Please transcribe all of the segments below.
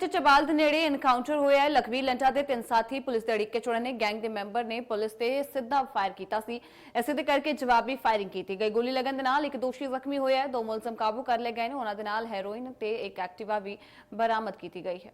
ਵਿੱਚ ਚਬਾਲ ਦੇ ਨੇੜੇ ਐਨਕਾਊਂਟਰ ਹੋਇਆ ਹੈ। ਲਖਵੀਰ ਲੰਟਾ ਦੇ ਤਿੰਨ ਸਾਥੀ ਪੁਲਿਸ ਦੇ ਅੜਿੱਕੇ ਚੁਣਨ ਨੇ। ਗੈਂਗ ਦੇ ਮੈਂਬਰ ਨੇ ਪੁਲਿਸ ਤੇ ਸਿੱਧਾ ਫਾਇਰ ਕੀਤਾ ਸੀ। ਇਸੇ ਦੇ ਕਰਕੇ ਜਵਾਬੀ ਫਾਇਰਿੰਗ ਕੀਤੀ ਗਈ। ਗੋਲੀ ਲੱਗਣ ਦੇ ਨਾਲ ਇੱਕ ਦੋਸ਼ੀ ਜ਼ਖਮੀ ਹੋਇਆ ਹੈ। ਦੋ ਮੁਲਜ਼ਮ ਕਾਬੂ ਕਰ ਲਏ ਗਏ ਨੇ। ਉਹਨਾਂ ਦੇ ਨਾਲ ਹੈਰੋਇਨ ਤੇ ਇੱਕ ਐਕਟਿਵਾ ਵੀ ਬਰਾਮਦ ਕੀਤੀ ਗਈ ਹੈ।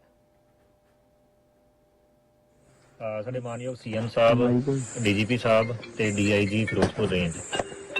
ਅਹ ਸਾਡੇ ਮਾਨਯੋਗ ਸੀਐਮ ਸਾਹਿਬ ਡੀਜੀਪੀ ਸਾਹਿਬ ਤੇ ਡੀਆਈਜੀ ਫਿਰੋਜ਼ਪੁਰ ਰੇਂਜ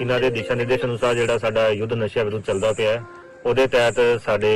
ਇਹਨਾਂ ਦੇ ਦਿਸ਼ਾ ਨਿਰਦੇਸ਼ ਅਨੁਸਾਰ ਜਿਹੜਾ ਸਾਡਾ ਯੁੱਧ ਨਸ਼ਿਆਂ ਵਿਰੁੱਧ ਚੱਲਦਾ ਪਿਆ ਹੈ, ਉਹਦੇ ਤਹਿਤ ਸਾਡੇ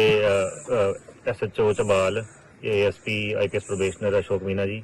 SHO Chabal ASP IPS probationer Ashok Meena ji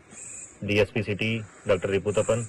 DSP city doctor Ripu Tapan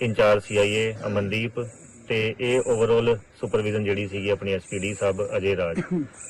in charge CIA Amandeep ਤੇ ਇਹ ਓਵਰਆਲ ਸੁਪਰਵਿਜ਼ਨ ਜਿਹੜੀ ਸੀਗੀ ਆਪਣੀ ਐਸਪੀਡੀ ਸਾਹਿਬ ਅਜੇ ਰਾਜ।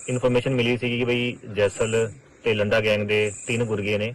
ਇਨਫੋਰਮੇਸ਼ਨ ਮਿਲੀ ਸੀਗੀ ਕਿ ਬਈ ਜੈਸਲ ਤੇ ਲੰਡਾ ਗੈਂਗ ਦੇ ਤਿੰਨ ਗੁਰਗੇ ਨੇ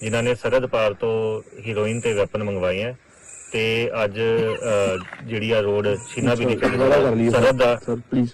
ਜਿਨ੍ਹਾਂ ਨੇ ਸਰਹੱਦ ਪਾਰ ਤੋਂ ਹੀਰੋਇਨ ਤੇ ਵੈਪਨ ਮੰਗਵਾਏ ਆ। ਤੇ ਅੱਜ ਜਿਹੜੀ ਆ ਰੋਡ ਛੀਨਾ ਵੀ ਨਿਕਲ ਸਰਹੱਦ ਦਾ ਸਰ ਪਲੀਜ਼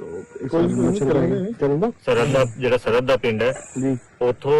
ਕੋਈ ਨਹੀਂ ਕਰਾਂਗੇ ਚਲੋ ਸਰਹੱਦ ਦਾ ਜਿਹੜਾ ਸਰਹੱਦ ਦਾ ਪਿੰਡ ਹੈ ਜੀ। ਉਥੋਂ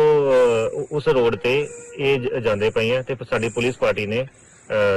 ਉਸ ਰੋਡ ਤੇ ਇਹ ਜਾਂਦੇ ਪਏ ਆ ਤੇ ਸਾਡੀ ਪੁਲਿਸ ਪਾਰਟੀ ਨੇ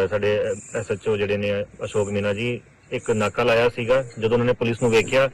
ਸਾਡੇ ਐਸਐਚਓ ਜਿਹੜੇ ਨੇ ਅਸ਼ੋਕ ਮੀਨਾ ਜੀ ਇੱਕ ਨਾਕਾ ਲਾਇਆ ਸੀਗਾ ਜਦੋਂ ਉਹਨਾਂ ਨੇ ਪੁਲਿਸ ਨੂੰ ਵੇਖਿਆ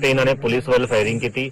ਤੇ ਇਹਨਾਂ ਨੇ ਪੁਲਿਸ ਵੱਲ ਫਾਇਰਿੰਗ ਕੀਤੀ।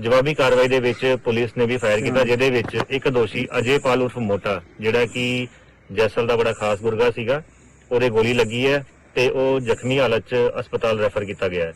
ਜਵਾਬੀ ਕਾਰਵਾਈ ਦੇ ਵਿੱਚ ਪੁਲਿਸ ਨੇ ਵੀ ਫਾਇਰ ਕੀਤਾ ਜਿਹਦੇ ਵਿੱਚ ਇੱਕ ਦੋਸ਼ੀ ਅਜੇਪਾਲ ਉਰਫ ਮੋਟਾ ਜਿਹੜਾ ਕਿ ਜੈਸਲ ਦਾ ਬੜਾ ਖਾਸ ਗੁਰਗਾ ਸੀਗਾ ਉਹਦੇ ਗੋਲੀ ਲੱਗੀ ਹੈ ਤੇ ਉਹ ਜ਼ਖਮੀ ਹਾਲਤ 'ਚ ਹਸਪਤਾਲ ਰੈਫਰ ਕੀਤਾ ਗਿਆ ਹੈ।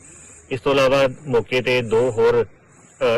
ਇਸ ਤੋਂ ਇਲਾਵਾ ਮੌਕੇ ਤੇ ਦੋ ਹੋਰ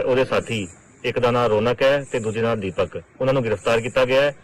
ਉਹਦੇ ਸਾਥੀ, ਇੱਕ ਦਾ ਨਾਮ ਰੌਨਕ ਹੈ ਤੇ ਦੂਜੇ ਦਾ ਦੀਪਕ। ਉਹਨਾਂ ਨੂੰ ਗ੍ਰਿਫਤਾਰ ਕੀਤਾ ਗਿਆ ਹੈ।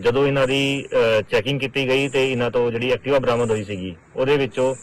ਜਦੋਂ ਇਹਨਾਂ ਦੀ ਚੈਕਿੰਗ ਕੀਤੀ ਗਈ ਤੇ ਇਹਨਾਂ ਤੋਂ ਜਿਹੜੀ ਐਕਟਿਵਾ ਬਰਾਮਦ ਹੋਈ ਸੀਗੀ, ਉਹਦੇ ਵਿੱਚੋਂ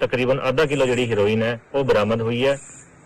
ਤਕਰੀਬਨ ਅੱਧਾ ਕਿਲੋ ਜਿਹੜੀ ਹੀਰੋਇਨ ਹੈ, ਉਹ ਬਰਾਮਦ ਹੋਈ ਹੈ।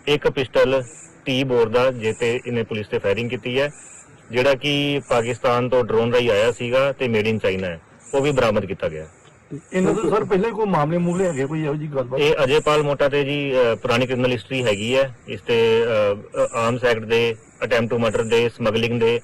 ਇੱਕ ਪਿਸਟਲ ਟੀ ਬੋਰ ਦਾ ਜੇ ਤੇ ਇਹਨੇ ਪੁਲਿਸ ਤੇ ਫਾਇਰਿੰਗ ਕੀਤੀ ਹੈ, ਜਿਹੜਾ ਕਿ ਪਾਕਿਸਤਾਨ ਤੋਂ ਡਰੋਨ ਰਾਹੀਂ ਆਇਆ ਸੀਗਾ ਤੇ ਮੇਡ ਇਨ ਚਾਈਨਾ ਹੈ। ਉਹ ਵੀ ਬਰਾਮਦ ਕੀਤਾ ਗਿਆ। ਇਹਨਾਂ ਤੋਂ ਸਰ ਪਹਿਲੇ ਕੋਈ ਮਾਮਲੇ ਮੂਲੇ ਹੈਗੇ ਕੋਈ ਇਹੋ ਜੀ ਗੱਲਬਾਤ? ਇਹ ਅਜੇਪਾਲ ਮੋਟਾ ਤੇ ਜੀ ਅ, ਪੁਰਾਣੀ ਕ੍ਰਿਮੀਨਲ ਹਿਸਟਰੀ ਹੈਗੀ ਹੈ। ਇਸ ਤੇ ਆਰਮਸ ਐਕਟ ਦੇ ਅਟੈਂਪਟ ਟੂ ਮਰਡਰ ਦੇ ਸਮਗਲਿੰਗ ਦੇ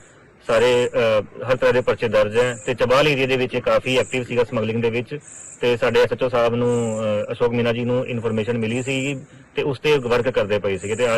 ਸਾਰੇ ਅ, ਹਰ ਤਰ੍ਹਾਂ ਦੇ ਪਰਚੇ ਦਰਜ ਹੈ। ਤੇ ਚਬਾਲ ਏਰੀਆ ਦੇ ਵਿੱਚ ਇਹ ਕਾਫੀ ਐਕਟਿਵ ਸੀਗਾ ਸਮਗਲਿੰਗ ਦੇ ਵਿੱਚ। ਤੇ ਸਾਡੇ ਐਸਐਚਓ ਸਾਹਿਬ ਨੂੰ ਅ, ਅਸ਼ੋਕ ਮੀਨਾ ਜੀ ਨੂੰ ਇਨਫੋਰਮੇਸ਼ਨ ਮਿਲੀ ਸੀ ਤੇ ਉਸ ਤੇ ਵਰਕ ਕਰਦੇ ਪਏ ਸੀਗੇ ਤੇ ਅੱਜ